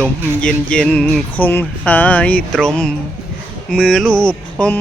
ลมเย็นเย็นคงหายตรม มือลูบผม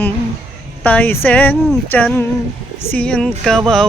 ไต่แสงจันทร์เสียงกะเวา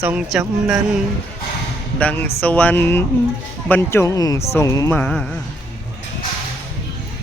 ส่องจำนั้น ดังสวรรค์บรรจงส่งมา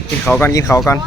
กินเขาก่อนกินเขาก่อน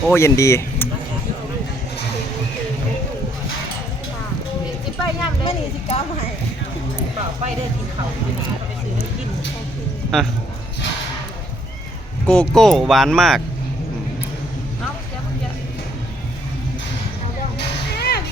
โอ้เย็นดีสิไปย่ำเลยนี่สิก้าวใหม่เปล่าไปเด้ อกินเขาวอยู่นะไปซื้อกินอะโกโก้หวานมาก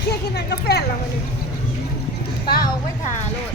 เที่ยกินนั้นกาแฟแล้วมันนี่ป้าเอาไว้ทาโลด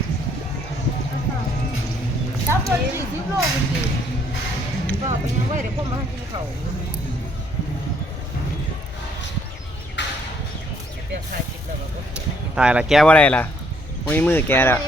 จับรถสี่สิบโลมันกี่ก็ไปยังไว้เดี๋ยวพวกมากินเขาวเปียกคลายจิตแล้วแบบว่าตายละแก้ว่าอะไรล่ะไม่มือแกแล้ว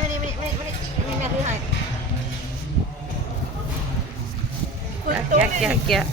แกะแกะแกะ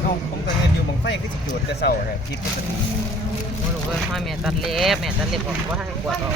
เอาผมก็เงินอยู่บังไฟคือสิจูดจะเศร้าแท้คิดว่าโอ้ลูกเอ้ยมาแม่ตัดเล็บแม่ตัดเล็บบอกว่าให้กวาดออก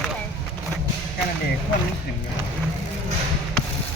แค่นั้นเองคนมันขึ้นอยู่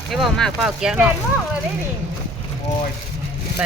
ไม่บอกมากเปล่าแกะแปเนาะดโมงเลยได้ดิโอ้ยไป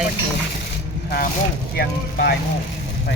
หาโมงเที่ยงบ่ายโมงไป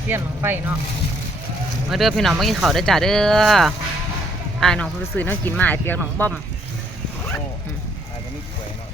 เที่ยงลงไปเนาะ มาเด้อพี่น้องมากินข้าวเด้อจ้าเด้ออายน้องเพิ่นไปซื้อน้ำกินมาไอ้เปียกน้องบ้อมโอ้อาจจะมีสวยเนาะ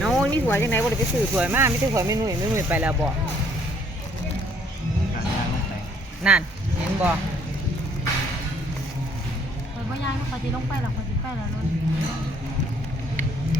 โน้นี่สวยจังไหนบ่ได้ไปซื้อสวยมากมีแต่สวยไม่นุ่ยไม่นุ่ยไปแล้วบ่หางานไม่ไปนั่นเห็นบ่เปิดว่ายายเขาจะลงไปหรอกเขาจะไปแล้วรถ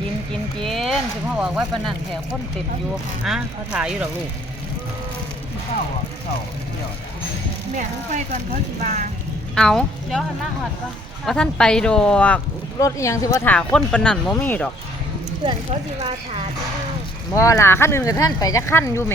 กินกินกินสิเขาบอกไว้ปานนั้นแถวคนเต็มอยู่อะเขาถ่ายอยู่ดอกลูกเศร้าอะเศร้าเที่ยว แม่ต้องไปก่อนเขาสิบาเอาเดี๋ยวหันมาหอดก่อนว่าท่านไปดอกรถอีหยังสิว่าถ่าคนปานนั้นบ่มีดอกเพื่อนเขาสิมาถาที่ห้างบ่ล่ะคันอื่นกับท่านไปจะขั้นอยู่แหม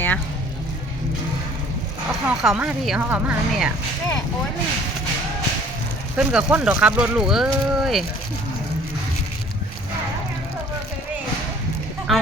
เอาเขาเขามาพี่เขาเขามาแม่แม่โอ๊ยนี่เพิ่นกับคนดอกครับรถลูกเอ้ยเอา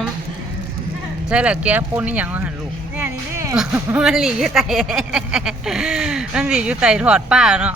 ใช่แหละแกปนนี่หยังมาหันลูกแน่นี่ดิ มันหลีอยู่ไตมันหลีอยู่ไตถอดป้าเนาะ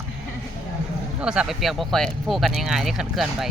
โทรศัพท์ไปเปียกบ่ค่อยโฟกันยังไงได้ขันเคลื่อนไป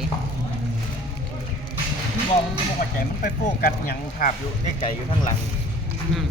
บอกมันบอกว่าใจมันไปโฟกัสหยังภาพอยู่ได้ไก่อยู่ข้างหลังอืม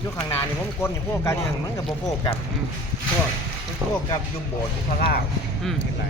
อยู่ข้างหน้านี่ผมกดนี่โฟกัสหยังมันก็บ่โฟกัสอืมพวกมันโฟกัสอยู่โบสถ์อยู่พระลาวอืมเป็นไร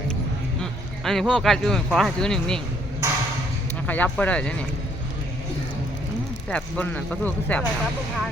อืมอันนี้พวกการดูขอให้ซื้อนิ่งๆมันขยับไปได้เด้นี่อืมแสบบนนั่นประตูคือแสบเพื่อนกับบุพาน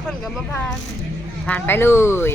เพื่อนกับบุพานผ่านไปเลย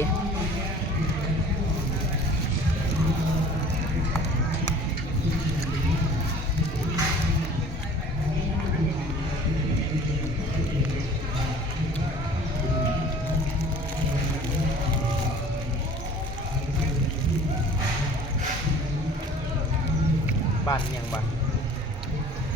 บ้านยังบ้าน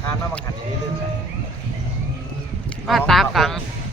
อ่านมาบางหันนี่ได้ลืมเลย มาตากัง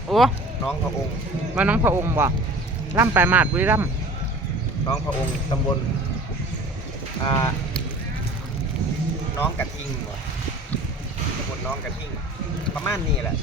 โอ้ น้องพระองค์มาน้องพระองค์บ่ล่ำไปมาดบุรีรัมย์น้องพระองค์ตำบลอ่าน้องกระทิงวะตำบลน้องกระทิง ประมาณนี้แหละ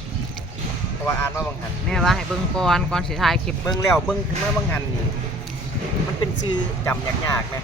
เพราะว่าอ่านมาบางหันแม่ว่าให้เบิ่งก่อนก่อนสิถ่ายคลิปเบิ้งแล้วเบิ้งขึ้นมาบางหันนี่มันเป็นชื่อจำยากๆไหม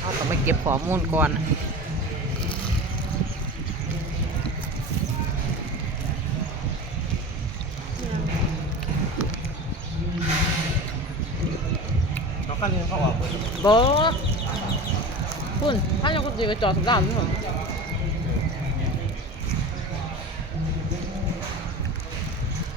เราต้องไปเก็บข้อมูลก่อนน้องก็เรียนเขาออกเบิดบอคุณถ้ายังคุณจีไปจอดสำราญนี่หรอ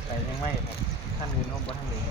แต่ยังไม่ครับท่านเรียนเขาบ่ท่านเรียน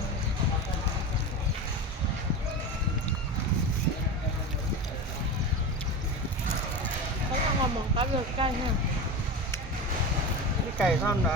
เขาต้องมาหมองกับรถใกล้เนี่ยนี่ไก่ข้าวไหน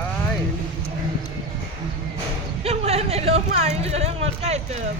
ยังไม่ในรถมาอยู่จะต้องมาใกล้เติม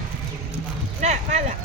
แน่ไม่แหละ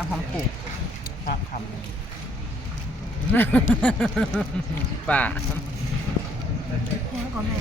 ผักหอมปลูกพระคป่ายังก็แม่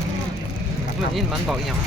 เหมือนยินมันบอกอหย่างำ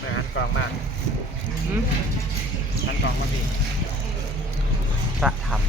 เป็นอันกรองมากอืมอันกรองมาดีพระธรรม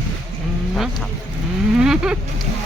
อืมพระธรรมอืม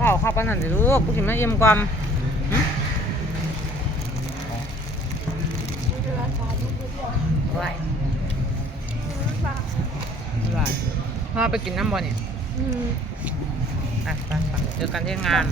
เปล่าข้าวปนนั่นสิลูกกูกินมาเอี่ยมกวามไหวไหวพ่อไปกินน้ำบอลเนี่ยไปไปเจอกันที่งาน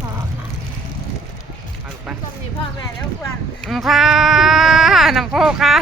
ไปต้องมีพ่อแม่แล้วเพื่อนค่ะน้ำโคกค่ะ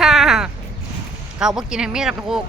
เขาบอกกินให้มีน้ำโคก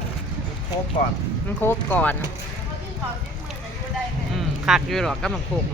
โคกก่อนน้ำโคกก่อนอืมคักอยู่หรอกกันโคก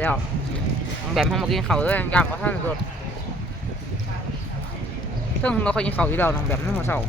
แล้วแบบห้องมากินเขาวด้วยอยากกว่าท่านสดเพิ่งมาคอยกินเขาวอยู่แล้วน้องแบบนั่งหัวเสา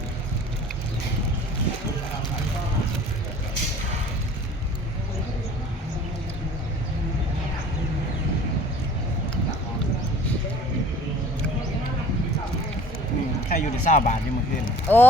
แค่อยู่ในซาบาทนี่มันขึ้นโอ้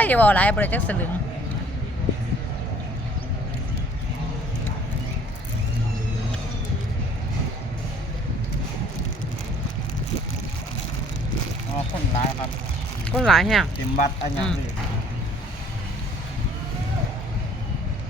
ยอย่าบอกอะไรบริจักสลึง อ๋อคนร้ายครับคนหลายแห้งเต็มบัตรอันยังเลย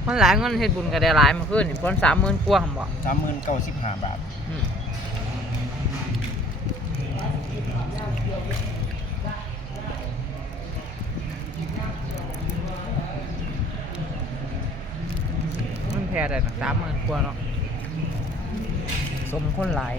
คนหลายเงินเฮ็ดบุญก็ได้หลายเมาขึ้นนี่พ้นสามหมื่นกว่าหั่นบ่สามหมื่นเก้าสิบห้าบาทอืมมันแพงได้สามหมื่นกว่าเนาะสมคนหลาย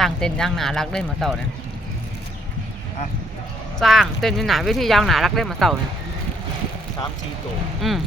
สร้างเต็นท์ย่างหนารักได้มาเต่าเนี่ยอะสร้างเต็นท์อยู่หนาวิธีย่างหนารักได้มาเต่าเนี่ยสามสี่ตัวอืม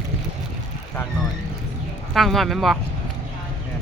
สร้างหน่อยสร้างหน่อยแมันบอกเนี่ย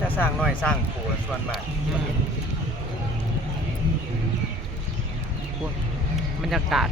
จะสร้างหน่อยสร้างโผล่ส่วนมากบรรยากาศ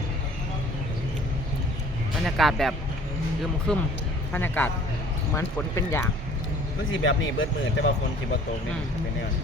บรรยากาศแบบอึมครึมบรรยากาศเหมือนฝนเป็นอย่าง มันสีแบบนี้เบิดมือแต่บางคนสีบตรงนี่อืม เป็นแนวนี้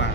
มาก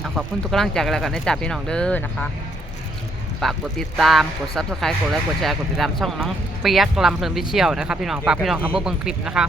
เอาขอบคุณทุกกำลังใจกันแล้วกันนะจ๊ะพี่น้องเด้อนะคะฝากกดติดตาม กด subscribe กดไลค์ กดแชร์ กดติดตามช่องน้องเปียกลำเพลินพิเชียวนะคะพี่น้องฝากพี่น้องคำว่าเบิ่งคลิปนะคะ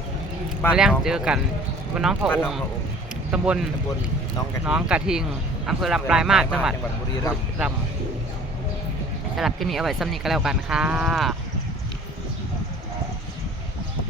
มาแรงเจอกันบนน้องพระบ้านอน้องงค์พระองค์ตำบลตำบลน้องกระน้องกระทิงอำเภอลำปลายมาสจังหวัดจังหวัดบุรีรัมย์รัมย์สำหรับคลิปนี้เอาไว้ซ้ำนี้ก็แล้วกันค่ะ